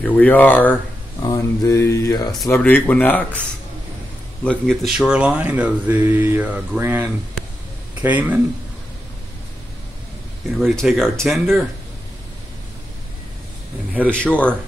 Here we are on the uh, Celebrity Equinox, looking at the shoreline of the uh, Grand Cayman. Getting ready to take our tender and head ashore.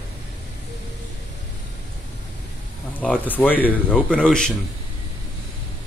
A out this way is open ocean.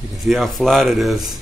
You can see how flat it is,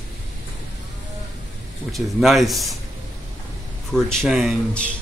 which is nice for a change.